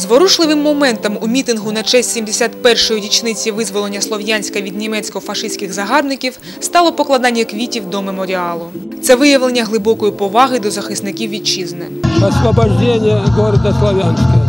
Зворушливим моментом у мітингу на честь 71-ї річниці визволення Слов'янська від німецько-фашистських загарбників стало покладання квітів до меморіалу. Це виявлення глибокої поваги до захисників вітчизни. освобождение города Славянска.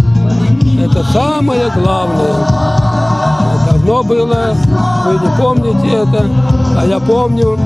Это самое главное. Давно было, вы не помните это, а я помню,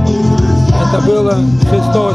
это было 6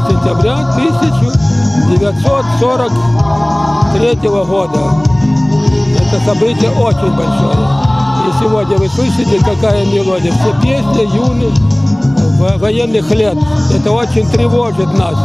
сентября 1943 года. Это событие очень большое. И сегодня вы слышите, какая мелодия. Все песни юны во- военных лет. Это очень тревожит нас.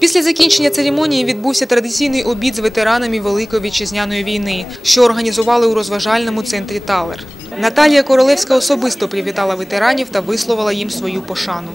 Після закінчення церемонії відбувся традиційний обід з ветеранами Великої вітчизняної війни, що організували у розважальному центрі Талер. Наталія Королевська особисто привітала ветеранів та висловила їм свою пошану.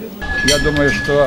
Я думаю, что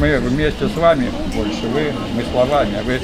мы вместе с вами, больше вы, мы словами, а вы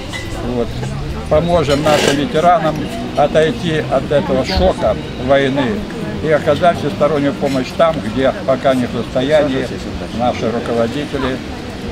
вот, поможем нашим ветеранам отойти от этого шока войны и оказать всестороннюю помощь там, где пока не в состоянии наши руководители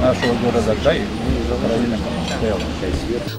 нашего города, да и Украины в целом.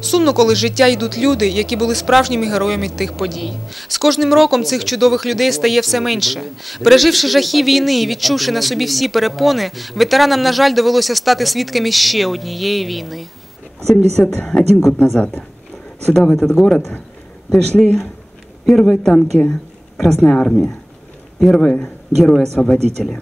Сумно, коли з життя йдуть люди, які були справжніми героями тих подій. З кожним роком цих чудових людей стає все менше. Переживши жахи війни і відчувши на собі всі перепони, ветеранам, на жаль, довелося стати свідками ще однієї війни. 71 год назад сюда, в этот город, пришли первые танки Красной Армии, первые герои-освободители.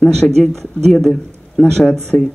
Наши дед- деды, наши отцы.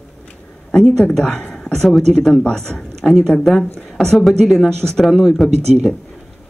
Они тогда освободили Донбасс. Они тогда освободили нашу страну и победили.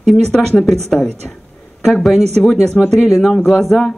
И мне страшно представить, как бы они сегодня смотрели нам в глаза,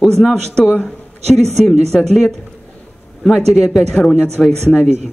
узнав, что через 70 лет матери опять хоронят своих сыновей.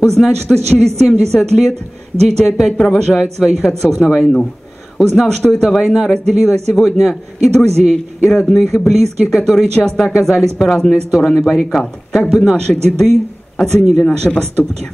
Узнать, что через 70 лет дети опять провожают своих отцов на войну. Узнав, что эта война разделила сегодня и друзей, и родных, и близких, которые часто оказались по разные стороны баррикад. Как бы наши деды оценили наши поступки.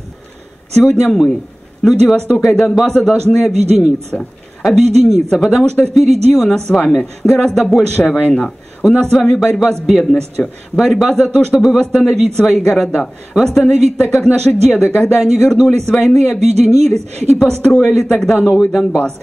Сегодня мы, люди Востока и Донбасса, должны объединиться. Объединиться, потому что впереди у нас с вами гораздо большая война. У нас с вами борьба с бедностью, борьба за то, чтобы восстановить свои города. Восстановить так, как наши деды, когда они вернулись с войны, объединились и построили тогда новый Донбасс.